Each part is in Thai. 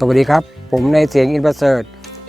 สวัสดีครับ ผมในเสียงอินประเสริฐ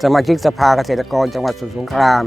สมาชิกสภาเกษตรกรจังหวัดสุสงคราม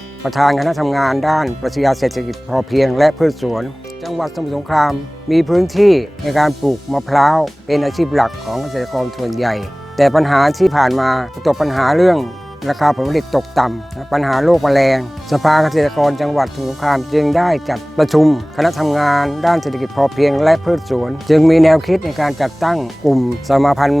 ประธานคณะทำงานด้านปรัชญาเศรษฐกิจพอเพียงและพืชสวน จังหวัดสมุทรสงคราม มีพื้นที่ในการปลูกมะพร้าวเป็นอาชีพหลักของเกษตรกรส่วนใหญ่ แต่ปัญหาที่ผ่านมาประสบปัญหาเรื่อง ราคาผลผลิตตกต่ำปัญหาโรคแมลง สภาเกษตรกรจังหวัดสมุทรสงครามจึงได้จัดประชุม คณะทำงานด้านเศรษฐกิจพอเพียงและพืชสวน จึงมีแนวคิดในการจัดตั้งกลุ่มสมาพันธ์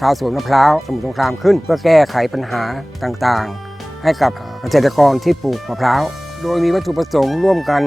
ชาวสวนมะพร้าวสมุทรสงครามขึ้น เพื่อแก้ไขปัญหาต่างๆ ให้กับเกษตรกรที่ปลูกมะพร้าวโดยมีวัตถุประสงค์ร่วมกัน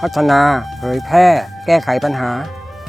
พัฒนาเผยแพร่ แก้ไขปัญหา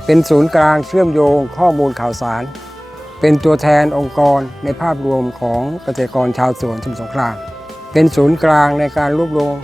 เป็นศูนย์กลางเชื่อมโยงข้อมูลข่าวสาร เป็นตัวแทนองค์กรในภาพรวมของเกษตรกรชาวสวนสมุทรสงครามเป็นศูนย์กลางในการรวบรวม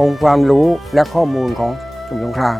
องค์ความรู้และข้อมูลของสมุทรสงคราม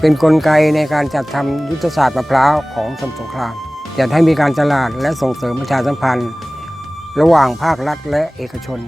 เป็นนกลไกในการจัดทำยุทธศาสตร์มะพร้าวของสมุทรสงครามจัดให้มีการตลาดและส่งเสริมประชาสัมพันธ์ ระหว่างภาครัฐและเอกชน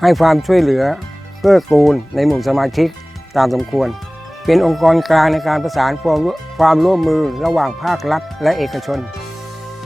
ให้ความช่วยเหลือเกื้อกูลในหมู่สมาชิกตามสมควร เป็นองค์กรกลางในการประสานความร่วมมือระหว่างภาครัฐและเอกชน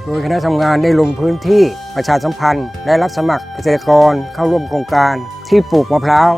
โดยคณะทำงานได้ลงพื้นที่ประชาสัมพันธ์ และรับสมัครเกษตรกรเข้าร่วมโครงการ ที่ปลูกมะพร้าว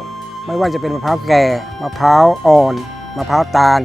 ไม่ว่าจะเป็นมะพร้าวแก่ มะพร้าวอ่อน มะพร้าวตาล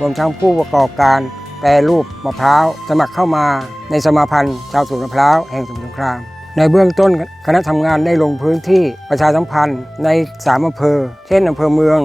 รวมทั้งผู้ประกอบการแปรรูปมะพร้าว สมัครเข้ามาในสมาพันธ์ ชาวสวนมะพร้าวแห่งสมุทรสงคราม ในเบื้องต้นคณะทำงานได้ลงพื้นที่ประชาสัมพันธ์ในสามอำเภอ เช่นอำเภอเมือง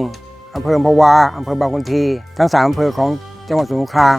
อำเภอพะวาอำเภอบางคนที ทั้งสามอำเภอของจังหวัดสมุทรสงคราม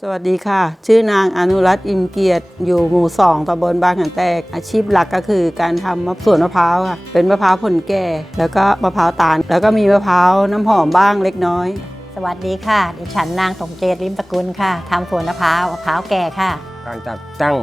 สวัสดีค่ะ ชื่อนางอนุรัตน์อิมเกียรติ อยู่หมู่สองตำบลบางขันแตก อาชีพหลักก็คือการทำมะสวนมะพร้าวค่ะ เป็นมะพร้าวผลแก่ แล้วก็มะพร้าวตาล แล้วก็มีมะพร้าวน้ำหอมบ้างเล็กน้อย สวัสดีค่ะ ดิฉันนางสมเจตริมตระกุลค่ะทำสวนมะพร้าวมะพร้าวแก่ค่ะ การจัดตั้ง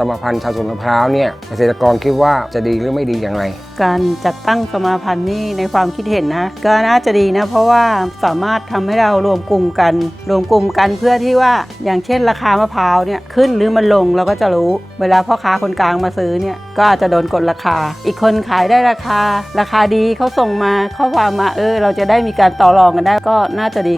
สมาพันธ์ชาวสวนมะพร้าวเนี่ยเกษตรกรคิดว่าจะดีหรือไม่ดีอย่างไร การจัดตั้งสมาพันธ์นี่ในความคิดเห็นนะก็น่าจะดีนะเพราะว่าสามารถทำให้เรารวมกลุ่มกัน รวมกลุ่มกันเพื่อที่ว่าอย่างเช่น ราคามะพร้าวเนี่ยขึ้นหรือมันลงเราก็จะรู้ เวลาพ่อค้าคนกลางมาซื้อเนี่ยก็อาจจะโดนกดราคา อีกคนขายได้ราคา ราคาดีเขาส่งมาข้อความมาเออ เราจะได้มีการต่อรองกันได้ก็น่าจะดี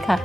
ค่ะ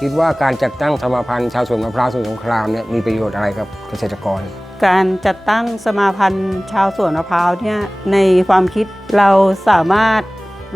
คิดว่าการจัดตั้งสมาพันธ์ชาวสวนมะพร้าวสมุทรสงครามเนี่ยมีประโยชน์อะไรกับเกษตรกร การจัดตั้งสมาพันธ์ชาวสวนมะพร้าวเนี่ยในความคิดเราสามารถ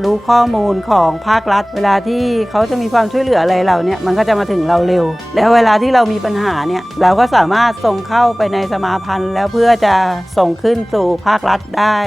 รู้ข้อมูลของภาครัฐ เวลาที่เขาจะมีความช่วยเหลืออะไรเราเนี่ยมันก็จะมาถึงเราเร็ว แล้วเวลาที่เรามีปัญหาเนี่ยเราก็สามารถส่งเข้าไปในสมาพันธ์ แล้วเพื่อจะส่งขึ้นสู่ภาครัฐได้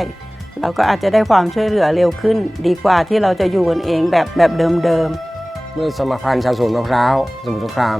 เราก็อาจจะได้ความช่วยเหลือเร็วขึ้น ดีกว่าที่เราจะอยู่กันเองแบบแบบเดิมๆเมื่อสมาพันธ์ชาวสวนมะพร้าวสมุทรสงคราม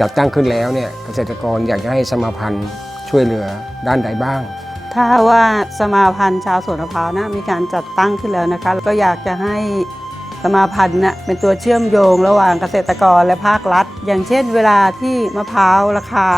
จัดตั้งขึ้นแล้วเนี่ยเกษตรกรอยากจะให้สมาพันธ์ ช่วยเหลือด้านใดบ้าง ถ้าว่าสมาพันธ์ชาวสวนมะพร้าวนะมีการจัดตั้งขึ้นแล้วนะคะ ก็อยากจะให้สมาพันธ์นะเป็นตัวเชื่อมโยงระหว่างเกษตรกรและภาครัฐ อย่างเช่น เวลาที่มะพร้าวราคา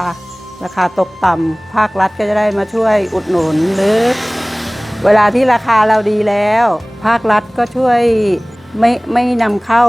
ราคาตกต่ำภาครัฐก็จะได้มาช่วยอุดหนุนหรือ เวลาที่ราคาเราดีแล้ว ภาครัฐก็ช่วยไม่ไม่นำเข้า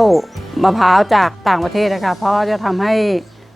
มะพร้าวจากต่างประเทศนะคะ เพราะจะทำให้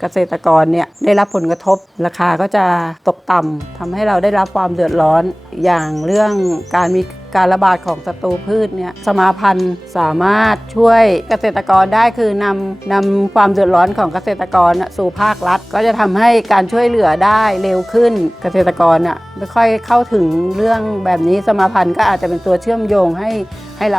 เกษตรกรเนี่ยได้รับผลกระทบ ราคาก็จะตกต่ำทำให้เราได้รับความเดือดร้อนอย่างเรื่องการมีการระบาดของศัตรูพืชเนี่ยสมาพันธ์สามารถช่วยเกษตรกรได้คือนำนำความเดือดร้อนของเกษตรกรสู่ภาครัฐ ก็จะทำให้การช่วยเหลือได้เร็วขึ้นเกษตรกรน่ะไม่ค่อยเข้าถึงเรื่องแบบนี้สมาพันธ์ก็อาจจะเป็นตัวเชื่อมโยงให้ให้เร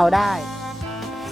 าได้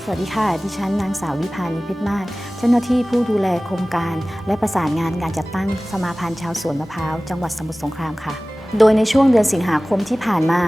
สวัสดีค่ะ ดิฉันนางสาววิพานิพิษมาศเจ้าหน้าที่ผู้ดูแลโครงการ และประสานงานการจัดตั้งสมาพันธ์ชาวสวนมะพร้าว จังหวัดสมุทรสงครามค่ะ โดยในช่วงเดือนสิงหาคมที่ผ่านมา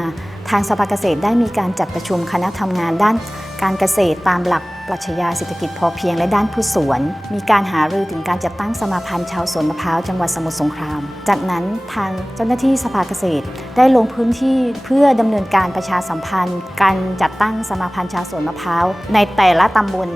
ทางสภาเกษตรได้มีการจัดประชุมคณะทำงานด้านการเกษตรตามหลักปรัชญาเศรษฐกิจพอเพียงและด้านพืชสวน มีการหารือถึงการจัดตั้งสมาพันธ์ชาวสวนมะพร้าวจังหวัดสมุทรสงคราม จากนั้นทางเจ้าหน้าที่สภาเกษตรได้ลงพื้นที่เพื่อดำเนินการประชาสัมพันธ์ การจัดตั้งสมาพันธ์ชาวสวนมะพร้าวในแต่ละตำบล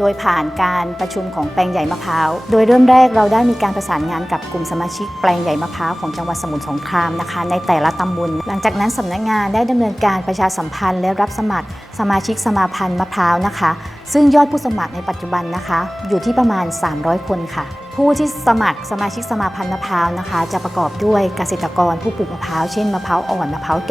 โดยผ่านการประชุมของแปลงใหญ่มะพร้าว โดยเริ่มแรกเราได้มีการประสานงานกับกลุ่มสมาชิกแปลงใหญ่มะพร้าวของจังหวัดสมุทรสงครามนะคะ ในแต่ละตำบล หลังจากนั้นสำนักงานได้ดำเนินการประชาสัมพันธ์และรับสมัครสมาชิกสมาพันธ์มะพร้าวนะคะ ซึ่งยอดผู้สมัครในปัจจุบันนะคะ อยู่ที่ประมาณ 300 คนค่ะ ผู้ที่สมัครสมาชิกสมาพันธ์มะพร้าวนะคะ จะประกอบด้วยเกษตรกรผู้ปลูกมะพร้าวเช่นมะพร้าวอ่อนมะพร้าวแ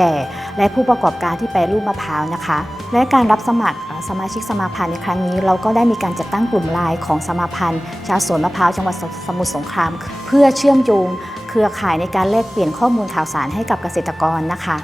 ก่ และผู้ประกอบการที่แปรรูปมะพร้าวนะคะ และการรับสมัครสมาชิกสมาพันธ์ในครั้งนี้ เราก็ได้มีการจัดตั้งกลุ่มไลน์ของสมาพันธ์ ชาวสวนมะพร้าวจังหวัดสมุทรสงคราม เพื่อเชื่อมโยงเครือข่ายในการแลกเปลี่ยนข้อมูลข่าวสารให้กับเกษตรกรนะคะ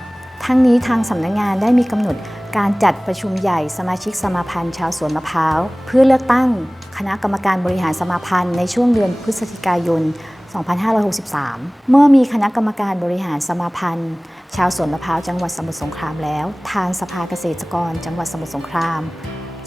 ทั้งนี้ทางสำนักงานได้มีกำหนดการจัดประชุมใหญ่สมาชิกสมาพันธ์ชาวสวนมะพร้าว เพื่อเลือกตั้งคณะกรรมการบริหารสมาพันธ์ในช่วงเดือนพฤศจิกายน 2563 เมื่อมีคณะกรรมการบริหารสมาพันธ์ ชาวสวนมะพร้าวจังหวัดสมุทรสงครามแล้ว ทางสภาเกษตรกรจังหวัดสมุทรสงคราม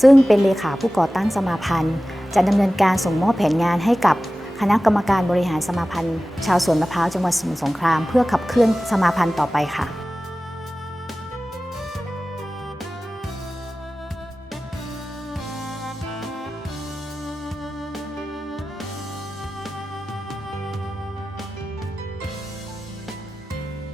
ซึ่งเป็นเลขาผู้ก่อตั้งสมาพันธ์ จะดำเนินการส่งมอบแผนงานให้กับคณะกรรมการบริหารสมาพันธ์ ชาวสวนมะพร้าวจังหวัดสมุทรสงคราม เพื่อขับเคลื่อนสมาพันธ์ต่อไปค่ะ